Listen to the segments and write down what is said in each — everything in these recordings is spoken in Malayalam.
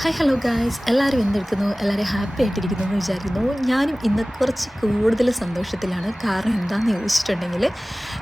ഹായ് ഹലോ ഗായ്സ് എല്ലാവരും എന്തെടുക്കുന്നു? എല്ലാവരും ഹാപ്പി ആയിട്ടിരിക്കുന്നു എന്ന് വിചാരിക്കുന്നു. ഞാനും ഇന്ന് കുറച്ച് കൂടുതൽ സന്തോഷത്തിലാണ്. കാരണം എന്താണെന്ന് ചോദിച്ചിട്ടുണ്ടെങ്കിൽ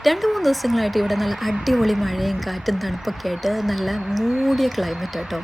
രണ്ട് മൂന്ന് ദിവസങ്ങളായിട്ട് ഇവിടെ നല്ല അടിപൊളി മഴയും കാറ്റും തണുപ്പൊക്കെ ആയിട്ട് നല്ല മൂടിയ ക്ലൈമറ്റ് കേട്ടോ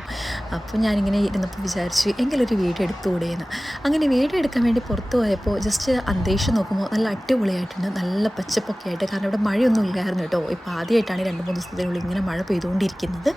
അപ്പോൾ ഞാനിങ്ങനെ ഇരുന്നപ്പോൾ വിചാരിച്ചു എങ്കിലൊരു വീഡിയോ എടുത്തുകൂടെയെന്ന്. അങ്ങനെ വീഡിയോ എടുക്കാൻ വേണ്ടി പുറത്ത് പോയപ്പോൾ ജസ്റ്റ് അന്തരീക്ഷം നോക്കുമ്പോൾ നല്ല അടിപൊളിയായിട്ടുണ്ട്. നല്ല പച്ചപ്പൊക്കെ ആയിട്ട്. കാരണം ഇവിടെ മഴയൊന്നും ഇല്ലായിരുന്നു കേട്ടോ. ഇപ്പോൾ ആദ്യമായിട്ടാണ് രണ്ട് മൂന്ന് ദിവസത്തിനുള്ളിൽ ഇങ്ങനെ മഴ പെയ്തുകൊണ്ടിരിക്കുന്നത്.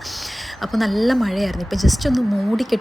അപ്പോൾ നല്ല മഴയായിരുന്നു. ഇപ്പോൾ ജസ്റ്റ് ഒന്ന്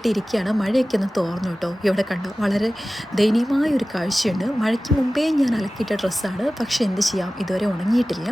മൂടിക്കെട്ടിയിരിക്കുകയാണ് മഴയൊക്കെ ഒന്ന് തോർന്നു കേട്ടോ. ഇവിടെ കണ്ടു വളരെ ദയനീയമായ ഒരു കാഴ്ചയുണ്ട്. മഴയ്ക്ക് മുമ്പേ ഞാൻ അലക്കിയിട്ട ഡ്രസ്സാണ്. പക്ഷേ എന്ത് ചെയ്യാം? ഇതുവരെ ഉണങ്ങിയിട്ടില്ല.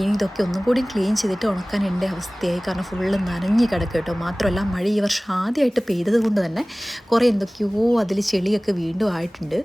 ഇനി ഇതൊക്കെ ഒന്നും കൂടി ക്ലീൻ ചെയ്തിട്ട് ഉണക്കാൻ എന്റെ അവസ്ഥയായി. കാരണം ഫുള്ള് നനഞ്ഞ് കിടക്കും കേട്ടോ. മാത്രമല്ല മഴ ഈ വർഷം ആദ്യമായിട്ട് പെയ്തത് കൊണ്ട് തന്നെ കുറേ എന്തൊക്കെയോ അതിൽ ചെളിയൊക്കെ വീണ്ടും ആയിട്ടുണ്ട്.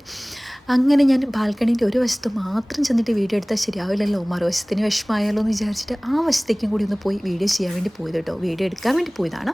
അങ്ങനെ ഞാൻ ബാൽക്കണീന്റെ ഒരു വശത്ത് മാത്രം ചെന്നിട്ട് വീഡിയോ എടുത്താൽ ശരിയാവില്ലല്ലോ. മറുവശത്തിന് വിഷമമായാലോ എന്ന് വിചാരിച്ചിട്ട് ആ വശത്തേക്കും കൂടി ഒന്ന് പോയി വീഡിയോ ചെയ്യാൻ വേണ്ടി പോയത് കേട്ടോ. വീഡിയോ എടുക്കാൻ വേണ്ടി പോയതാണ്.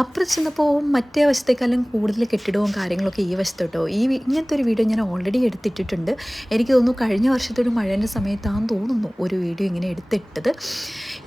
അപ്പുറം ചെന്നപ്പോൾ മറ്റേ വശത്തേക്കാളും കൂടുതൽ കെട്ടിടവും കാര്യങ്ങളൊക്കെ ഈ വശത്ത് കേട്ടോ. ഈ ഇങ്ങനത്തെ ഒരു വീഡിയോ ഞാൻ ഓൾറെഡി എടുത്തിട്ടിട്ടുണ്ട്. എനിക്ക് തോന്നുന്നു കഴിഞ്ഞ വർഷത്തെ ഒരു മഴേന്റെ സമയത്താണെന്ന് തോന്നുന്നു ഒരു വീഡിയോ ഇങ്ങനെ എടുത്തിട്ടത്.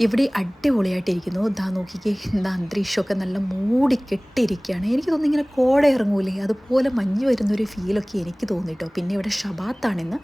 ഇവിടെ അടിപൊളിയായിട്ടിരിക്കുന്നു. ഇതാ നോക്കിക്കേ എന്താ അന്തരീക്ഷമൊക്കെ നല്ല മൂടി കെട്ടിയിരിക്കുകയാണ്. എനിക്ക് തോന്നുന്നു ഇങ്ങനെ കോട ഇറങ്ങൂലേ അതുപോലെ മഞ്ഞ് വരുന്നൊരു ഫീലൊക്കെ എനിക്ക് തോന്നിട്ടോ പിന്നെ ഇവിടെ ഷബാത്താണിന്ന്.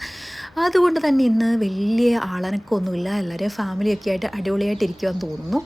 അതുകൊണ്ട് തന്നെ ഇന്ന് വലിയ ആളനക്കൊന്നുമില്ല. എല്ലാവരും ഫാമിലിയൊക്കെ ആയിട്ട് അടിപൊളിയായിട്ട് ഇരിക്കുവാന്ന് തോന്നുന്നു.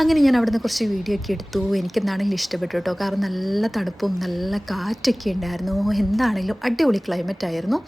അങ്ങനെ ഞാൻ അവിടുന്ന് കുറച്ച് വീഡിയോ ഒക്കെ എടുത്തു. എനിക്കെന്താണെങ്കിലും ഇഷ്ടപ്പെട്ടു കേട്ടോ. കാരണം നല്ല തണുപ്പും നല്ല കാറ്റൊക്കെ ഉണ്ടായിരുന്നു. എന്താണെങ്കിലും അടിപൊളി ക്ലൈമറ്റ് ആയിരുന്നു.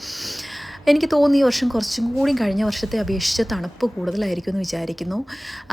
എനിക്ക് തോന്നി ഈ വർഷം കുറച്ചും കൂടി കഴിഞ്ഞ വർഷത്തെ അപേക്ഷിച്ച് തണുപ്പ് കൂടുതലായിരിക്കും എന്ന് വിചാരിക്കുന്നു.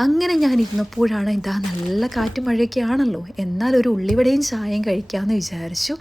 അങ്ങനെ ഞാൻ ഇരുന്നപ്പോഴാണ് എന്താ നല്ല കാറ്റും മഴയൊക്കെ ആണല്ലോ. എന്നാൽ ഒരു ഉള്ളിവടയും ചായയും കഴിക്കാമെന്ന് വിചാരിച്ചു.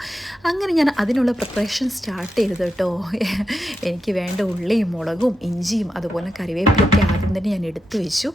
അങ്ങനെ ഞാൻ അതിനുള്ള പ്രിപ്പറേഷൻ സ്റ്റാർട്ട് ചെയ്തത് കേട്ടോ. എനിക്ക് വേണ്ട ഉള്ളിയും മുളകും ഇഞ്ചിയും അതുപോലെ കറിവേപ്പിലൊക്കെ ആദ്യം തന്നെ ഞാൻ എടുത്തു വെച്ചു.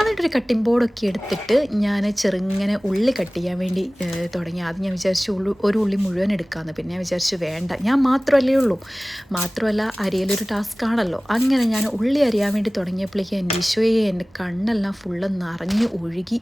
എന്നിട്ടൊരു കട്ടിംഗ് ബോർഡൊക്കെ എടുത്തിട്ട് ഞാൻ ചെറുങ്ങനെ ഉള്ളി കട്ട് ചെയ്യാൻ വേണ്ടി തുടങ്ങി. ആദ്യം ഞാൻ വിചാരിച്ചു ഉള്ളു ഒരു ഉള്ളി മുഴുവൻ എടുക്കാമെന്ന്. പിന്നെ ഞാൻ വിചാരിച്ചു വേണ്ട. ഞാൻ മാത്രമല്ലേ ഉള്ളൂ. മാത്രമല്ല അരിയലൊരു ടാസ്ക് ആണല്ലോ. അങ്ങനെ ഞാൻ ഉള്ളി അരിയാൻ വേണ്ടി തുടങ്ങിയപ്പോഴേക്കും എന്റെ ഈശോയെ എന്റെ കണ്ണെല്ലാം ഫുള്ള് നിറഞ്ഞ് ഒഴുകി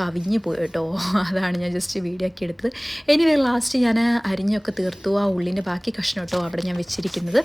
കവിഞ്ഞ് പോയി കേട്ടോ. അതാണ് ഞാൻ ജസ്റ്റ് വീഡിയോ ആക്കി എടുത്തത്. എനിവേ ലാസ്റ്റ് ഞാൻ അരിഞ്ഞൊക്കെ തീർത്തു ആ ഉള്ളിന്റെ ബാക്കി കഷ്ണം കേട്ടോ അവിടെ ഞാൻ വെച്ചിരിക്കുന്നത്.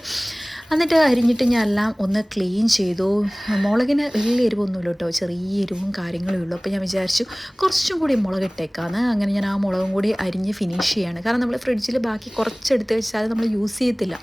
എന്നിട്ട് അരിഞ്ഞിട്ട് ഞാൻ എല്ലാം ഒന്ന് ക്ലീൻ ചെയ്തു. മുളകിന് വലിയ എരിവൊന്നുമില്ല കേട്ടോ. ചെറിയ എരിവും കാര്യങ്ങളും ഉള്ളൂ. അപ്പോൾ ഞാൻ വിചാരിച്ചു കുറച്ചും കൂടി മുളക് ഇട്ടേക്കാന്ന്. അങ്ങനെ ഞാൻ ആ മുളകും കൂടി അരിഞ്ഞ് ഫിനിഷ് ചെയ്യാണ്. കാരണം നമ്മൾ ഫ്രിഡ്ജിൽ ബാക്കി കുറച്ചെടുത്ത് വെച്ചാൽ നമ്മൾ യൂസ് ചെയ്യത്തില്ല.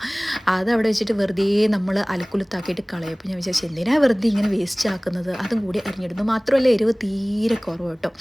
അത് അവിടെ വെച്ചിട്ട് വെറുതെ നമ്മൾ അലക്കുലത്താക്കിയിട്ട് കളയും. അപ്പോൾ ഞാൻ വിചാരിച്ചു എന്തിനാ വെറുതെ ഇങ്ങനെ വേസ്റ്റ് ആക്കുന്നത്? അതും കൂടി അരിഞ്ഞിടുന്നു. മാത്രമല്ല എരിവ് തീരെ കുറവ് കേട്ടോ.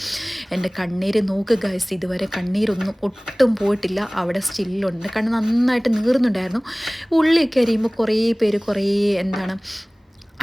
എന്റെ കണ്ണീര് നോക്ക് ഗൈസ് ഇതുവരെ കണ്ണീരൊന്നും ഒട്ടും പോയിട്ടില്ല. അവിടെ സ്റ്റില്ലുണ്ട് കണ്ണ് നന്നായിട്ട് നീറുന്നുണ്ടായിരുന്നു. ഉള്ളിയൊക്കെ അരിയുമ്പോൾ കുറേ പേര് കുറേ എന്താണ്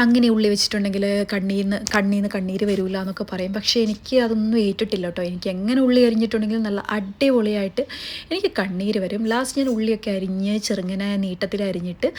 അങ്ങനെ ഉള്ളി വെച്ചിട്ടുണ്ടെങ്കിൽ കണ്ണീന്ന് കണ്ണീന്ന് കണ്ണീര് വരില്ല എന്നൊക്കെ പറയും. പക്ഷേ എനിക്ക് അതൊന്നും ഏറ്റിട്ടില്ല കേട്ടോ. എനിക്ക് എങ്ങനെ ഉള്ളി അരിഞ്ഞിട്ടുണ്ടെങ്കിലും നല്ല അടിപൊളിയായിട്ട് എനിക്ക് കണ്ണീര് വരും. ലാസ്റ്റ് ഞാൻ ഉള്ളിയൊക്കെ അരിഞ്ഞ് ചെറുങ്ങനെ നീട്ടത്തിൽ അരിഞ്ഞിട്ട്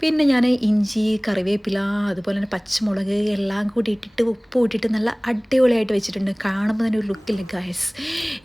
പിന്നെ ഞാൻ ഇഞ്ചി കറിവേപ്പില അതുപോലെ തന്നെ പച്ചമുളക് എല്ലാം കൂടി ഇട്ടിട്ട് ഉപ്പ് ഇട്ടിട്ട് നല്ല അടിപൊളിയായിട്ട് വെച്ചിട്ടുണ്ട്. കാണുമ്പോൾ തന്നെ ഒരു ലുക്കില്ല ഗായസ്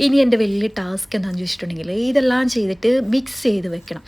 ഇനി എന്റെ വലിയ ടാസ്ക് എന്താണെന്ന് ചോദിച്ചിട്ടുണ്ടെങ്കിൽ ഇതെല്ലാം ചെയ്തിട്ട് മിക്സ് ചെയ്ത് വെക്കണം.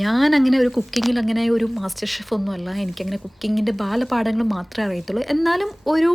ഞാൻ അങ്ങനെ ഒരു കുക്കിങ്ങിൽ അങ്ങനെ ഒരു മാസ്റ്റർ ഷെഫ് ഒന്നും അല്ല. എനിക്കങ്ങനെ കുക്കിങ്ങിന്റെ ബാലപാഠങ്ങൾ മാത്രമേ അറിയത്തുള്ളൂ. എന്നാലും ഒരു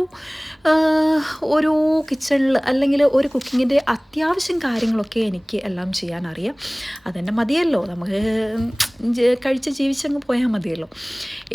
ഒരു കിച്ചണിൽ അല്ലെങ്കിൽ ഒരു കുക്കിങ്ങിന്റെ അത്യാവശ്യം കാര്യങ്ങളൊക്കെ എനിക്ക് എല്ലാം ചെയ്യാൻ അറിയാം. അതെന്നെ മതിയല്ലോ. നമുക്ക് കഴിച്ച് ജീവിച്ചങ്ങ് പോയാൽ മതിയല്ലോ.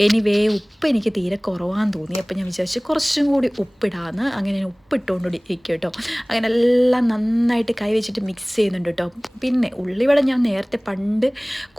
എനിവേ ഉപ്പ് എനിക്ക് തീരെ കുറവാന്ന് തോന്നി. അപ്പം ഞാൻ വിചാരിച്ചു കുറച്ചും കൂടി ഉപ്പിടാന്ന്. അങ്ങനെ ഞാൻ ഉപ്പിട്ടുകൊണ്ട് ഇരിക്കും കേട്ടോ അങ്ങനെ എല്ലാം നന്നായിട്ട് കൈ വെച്ചിട്ട് മിക്സ് ചെയ്യുന്നുണ്ട് കേട്ടോ. പിന്നെ ഉള്ളിവട ഞാൻ നേരത്തെ പണ്ട്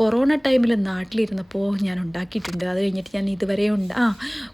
കൊറോണ ടൈമിൽ നാട്ടിലിരുന്നപ്പോൾ ഞാൻ ഉണ്ടാക്കിയിട്ടുണ്ട്. അത് കഴിഞ്ഞിട്ട് ഞാൻ ഇതുവരെ ഉണ്ട്. ആ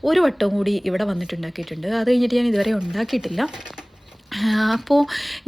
ഒരു വട്ടവും കൂടി ഇവിടെ വന്നിട്ടുണ്ടാക്കിയിട്ടുണ്ട്. അത് കഴിഞ്ഞിട്ട് ഞാൻ ഇതുവരെ ഉണ്ടാക്കിയിട്ടില്ല. അപ്പോൾ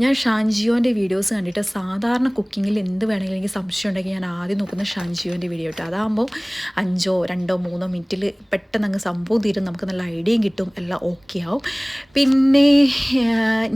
ഞാൻ ഷാൻജിയോന്റെ വീഡിയോസ് കണ്ടിട്ട് സാധാരണ കുക്കിങ്ങിൽ എന്ത് വേണമെങ്കിലും എനിക്ക് സംശയം ഉണ്ടെങ്കിൽ ഞാൻ ആദ്യം നോക്കുന്ന ഷാൻജിയോന്റെ വീഡിയോ ഇട്ട് അതാകുമ്പോൾ അഞ്ചോ രണ്ടോ മൂന്നോ മിനിറ്റിൽ പെട്ടെന്ന് അങ്ങ് സംഭവം തീരും. നമുക്ക് നല്ല ഐഡിയയും കിട്ടും. എല്ലാം ഓക്കെ ആവും. പിന്നെ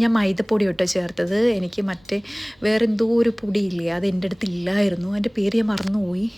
ഞാൻ മൈദപ്പൊടി ഇട്ടോ ചേർത്തത്. എനിക്ക് മറ്റേ വേറെ എന്തോ ഒരു പൊടിയില്ലേ അത് എന്റെ അടുത്ത് ഇല്ലായിരുന്നു. അതിന്റെ പേര് ഞാൻ മറന്നുപോയി.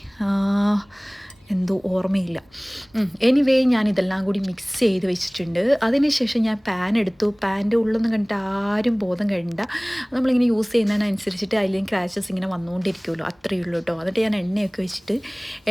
എന്തോ ഓർമ്മയില്ല. എനിവേ ഞാൻ ഇതെല്ലാം കൂടി മിക്സ് ചെയ്ത് വെച്ചിട്ടുണ്ട്. അതിനുശേഷം ഞാൻ പാൻ എടുത്തു. പാന്റെ ഉള്ളൊന്നും കണ്ടിട്ട് ആരും ബോധം കഴിണ്ട. നമ്മളിങ്ങനെ യൂസ് ചെയ്യുന്നതിനനുസരിച്ചിട്ട് അതിലും ക്രാച്ചസ് ഇങ്ങനെ വന്നുകൊണ്ടിരിക്കുമല്ലോ അത്രയേ ഉള്ളൂ കേട്ടോ എന്നിട്ട് ഞാൻ എണ്ണയൊക്കെ വെച്ചിട്ട്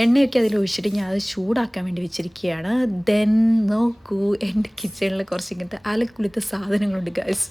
എണ്ണയൊക്കെ അതിൽ ഒഴിച്ചിട്ട് ഞാൻ അത് ചൂടാക്കാൻ വേണ്ടി വെച്ചിരിക്കുകയാണ്. ദെൻ നോക്കൂ എന്റെ കിച്ചണിൽ കുറച്ച് ഇങ്ങനത്തെ അലക്കുളിത്ത സാധനങ്ങളുണ്ട് ഗൈസ്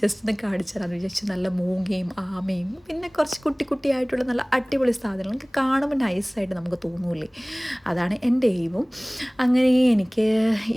ജസ്റ്റ് ഒന്ന് കാണിച്ചാൽ വിചാരിച്ചു നല്ല മൂങ്ങയും ആമയും പിന്നെ കുറച്ച് കുട്ടി കുട്ടിയായിട്ടുള്ള നല്ല അടിപൊളി സാധനങ്ങൾ കാണുമ്പോൾ നൈസായിട്ട് നമുക്ക് തോന്നൂലേ അതാണ് എന്റെ എയിമും. അങ്ങനെ എനിക്ക്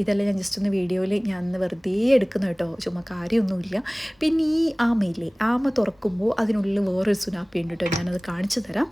ഇതെല്ലാം ഞാൻ ജസ്റ്റ് ഒന്ന് വീഡിയോയിൽ ഞാൻ ഒന്ന് വെറുതെ എടുക്കുന്ന കേട്ടോ. ചുമ്മാ കാര്യമൊന്നുമില്ല. പിന്നെ ഈ ആമയില്ലേ ആമ തുറക്കുമ്പോൾ അതിനുള്ളിൽ വേറൊരു സുനാപ്പി ഉണ്ട് കേട്ടോ. ഞാനത് കാണിച്ചു തരാം.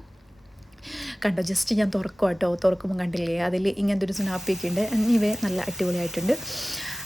കണ്ടോ ജസ്റ്റ് ഞാൻ തുറക്കും കേട്ടോ. തുറക്കുമ്പോൾ കണ്ടില്ലേ അതിൽ ഇങ്ങനത്തെ ഒരു സുനാപ്പിയൊക്കെ ഉണ്ട്. എന്നിവ നല്ല അടിപൊളിയായിട്ടുണ്ട്.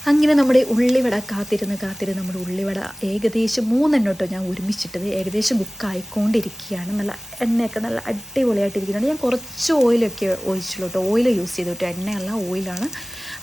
അങ്ങനെ നമ്മുടെ ഉള്ളിവട കാത്തിരുന്ന് കാത്തിരുന്ന് നമ്മുടെ ഉള്ളിവട ഏകദേശം മൂന്നെണ്ണോട്ടോ ഞാൻ ഒരുമിച്ചിട്ടത് ഏകദേശം കുക്കായിക്കൊണ്ടിരിക്കുകയാണ്. നല്ല എണ്ണയൊക്കെ നല്ല അടിപൊളിയായിട്ടിരിക്കുന്നുണ്ട്. ഞാൻ കുറച്ച് ഓയിലൊക്കെ ഒഴിച്ചുള്ളൂ കേട്ടോ ഓയിൽ യൂസ് ചെയ്തു കേട്ടോ എണ്ണയല്ല ഓയിലാണ്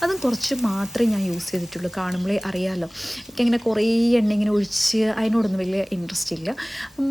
അതും കുറച്ച് മാത്രമേ ഞാൻ യൂസ് ചെയ്തിട്ടുള്ളൂ. കാണുമ്പോഴേ അറിയാമല്ലോ എനിക്കങ്ങനെ കുറേ എണ്ണ ഇങ്ങനെ ഒഴിച്ച് അതിനോടൊന്നും വലിയ ഇൻട്രസ്റ്റ് ഇല്ല.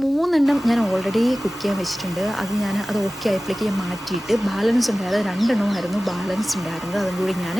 മൂന്നെണ്ണം ഞാൻ ഓൾറെഡി കുക്ക് ചെയ്യാൻ വെച്ചിട്ടുണ്ട്. അത് ഞാൻ അത് ഓക്കെ ആയപ്പോഴേക്ക് ഞാൻ മാറ്റിയിട്ട് ബാലൻസ് ഉണ്ടായത് രണ്ടെണ്ണമായിരുന്നു ബാലൻസ് ഉണ്ടായിരുന്നത്. അതും കൂടി ഞാൻ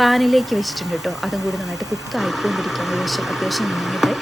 പാനിലേക്ക് വെച്ചിട്ടുണ്ട് കേട്ടോ. അതും കൂടി നന്നായിട്ട് കുക്ക് ആയിക്കൊണ്ടിരിക്കാൻ ഏകദേശം അത്യാവശ്യം നന്നായിട്ട്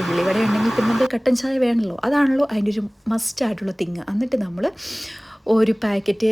ഉള്ളിവട ഉണ്ടെങ്കിൽ പിന്നെ നമ്മൾ കട്ടൻ ചായ വേണമല്ലോ. അതാണല്ലോ അതിന്റെ ഒരു മസ്റ്റായിട്ടുള്ള തിങ് എന്നിട്ട് നമ്മൾ ഒരു പാക്കറ്റ്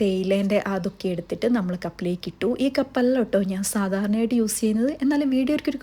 തേയിലേന്റെ അതൊക്കെ എടുത്തിട്ട് നമ്മൾ കപ്പിലേക്ക് ഇട്ടു. ഈ കപ്പല്ല കേട്ടോ ഞാൻ സാധാരണയായിട്ട് യൂസ് ചെയ്യുന്നത് എന്നാലും വീഡിയോയ്ക്ക് ഒരു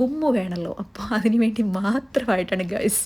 ഗുമ്മ വേണമല്ലോ അപ്പോൾ അതിന് വേണ്ടി മാത്രമായിട്ടാണ് ഗൈസ്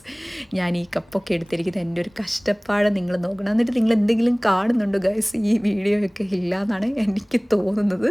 ഞാൻ ഈ കപ്പൊക്കെ എടുത്തിരിക്കുന്നത്. എന്റെ ഒരു കഷ്ടപ്പാട് നിങ്ങൾ നോക്കണം. എന്നിട്ട് നിങ്ങൾ എന്തെങ്കിലും കാണുന്നുണ്ടോ ഗൈസ് ഈ വീഡിയോയൊക്കെ ഇല്ല എന്നാണ് എനിക്ക് തോന്നുന്നത്.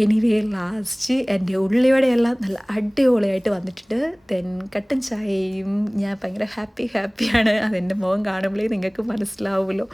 എനിവേ ലാസ്റ്റ് എന്റെ ഉള്ളിവടെയെല്ലാം നല്ല അടിപൊളിയായിട്ട് വന്നിട്ടുണ്ട്. തെൻ കട്ടൻ ചായയും ഞാൻ ഭയങ്കര ഹാപ്പി ഹാപ്പിയാണ്. അതെന്റെ മുഖം കാണുമ്പോഴേ നിങ്ങൾക്ക് മനസ്സിലാവുമല്ലോ.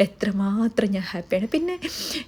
എത്രമാത്രം ഞാൻ ഹാപ്പിയാണ്. പിന്നെ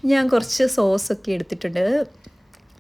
ഞാൻ കുറച്ച് സോസൊക്കെ എടുത്തിട്ടുണ്ട്.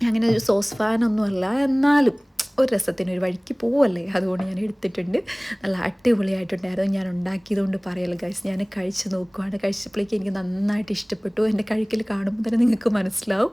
അങ്ങനെ ഒരു സോസ് ഫാനൊന്നുമല്ല എന്നാലും ഒരു രസത്തിന് ഒരു വഴിക്ക് പോവല്ലേ? അതുകൊണ്ട് ഞാൻ എടുത്തിട്ടുണ്ട്. നല്ല അടിപൊളിയായിട്ടുണ്ടായിരുന്നു. ഞാൻ ഉണ്ടാക്കിയതുകൊണ്ട് പറയല്ലോ ഗൈസ് ഞാൻ കഴിച്ച് നോക്കുവാണ്. കഴിച്ചപ്പോഴേക്കും എനിക്ക് നന്നായിട്ട് ഇഷ്ടപ്പെട്ടു. എന്റെ കഴിക്കൽ കാണുമ്പോൾ തന്നെ നിങ്ങൾക്ക് മനസ്സിലാവും.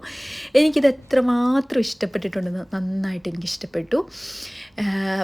എനിക്കിത് എത്രമാത്രം ഇഷ്ടപ്പെട്ടിട്ടുണ്ടെന്ന് നന്നായിട്ട് എനിക്ക് ഇഷ്ടപ്പെട്ടു.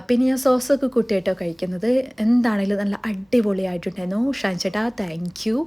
പിന്നെ ഞാൻ സോസൊക്കെ കൂട്ടിയിട്ടോ കഴിക്കുന്നത്. എന്താണെങ്കിലും നല്ല അടിപൊളിയായിട്ടുണ്ടായിരുന്നു. ഷാൻ ചേട്ടാ താങ്ക് യു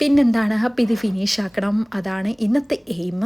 പിന്നെന്താണ്? അപ്പം ഇത് ഫിനിഷ് ആക്കണം. അതാണ് ഇന്നത്തെ എയിം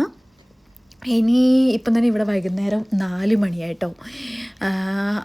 ഇനി ഇപ്പം തന്നെ ഇവിടെ വൈകുന്നേരം നാല് മണിയായിട്ടോ.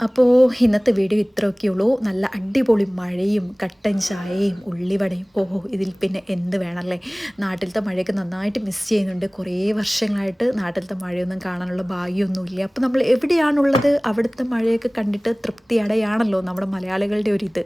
അപ്പോൾ ഇന്നത്തെ വീഡിയോ ഇത്രയൊക്കെ ഉള്ളൂ. നല്ല അടിപൊളി മഴയും കട്ടൻ ചായയും ഉള്ളിവടയും. ഓഹോ ഇതിൽ പിന്നെ എന്ത് വേണമല്ലേ? നാട്ടിലത്തെ മഴയൊക്കെ നന്നായിട്ട് മിസ് ചെയ്യുന്നുണ്ട്. കുറേ വർഷങ്ങളായിട്ട് നാട്ടിലത്തെ മഴയൊന്നും കാണാനുള്ള ഭാഗ്യമൊന്നുമില്ല. അപ്പോൾ നമ്മൾ എവിടെയാണുള്ളത്? അവിടുത്തെ മഴയൊക്കെ കണ്ടിട്ട് തൃപ്തി അടയാണല്ലോ നമ്മുടെ മലയാളികളുടെ ഒരിത്.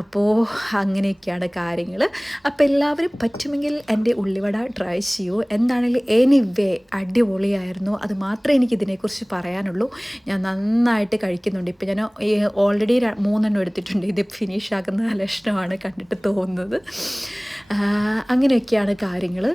അപ്പോൾ അങ്ങനെയൊക്കെയാണ് കാര്യങ്ങൾ അപ്പോൾ എല്ലാവരും പറ്റുമെങ്കിൽ എന്റെ ഉള്ളിവട ട്രൈ ചെയ്യൂ. എന്താണെങ്കിലും എനിവേ അടിപൊളിയായിരുന്നു. അത് മാത്രമേ എനിക്ക് ഇതിനെക്കുറിച്ച് പറയാനുള്ളൂ. ഞാൻ നന്നായിട്ട് കഴിക്കുന്നുണ്ട്. ഇപ്പോൾ ഞാൻ ഓൾറെഡി മൂന്നെണ്ണം എടുത്തിട്ടുണ്ട്. ഇത് ഫിനിഷ് ആക്കുന്ന ലക്ഷണമാണ് കണ്ടിട്ട് തോന്നുന്നത്. അങ്ങനെയൊക്കെയാണ് കാര്യങ്ങൾ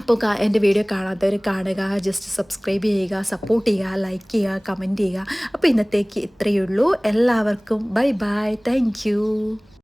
അപ്പോൾ എന്റെ വീഡിയോ കാണാത്തവർ കാണുക ജസ്റ്റ് സബ്സ്ക്രൈബ് ചെയ്യുക സപ്പോർട്ട് ചെയ്യുക ലൈക്ക് ചെയ്യുക കമന്റ് ചെയ്യുക. അപ്പോൾ ഇന്നത്തേക്ക് ഇത്രയേ ഉള്ളൂ. എല്ലാവർക്കും ബൈ ബൈ താങ്ക്